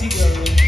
Mexico.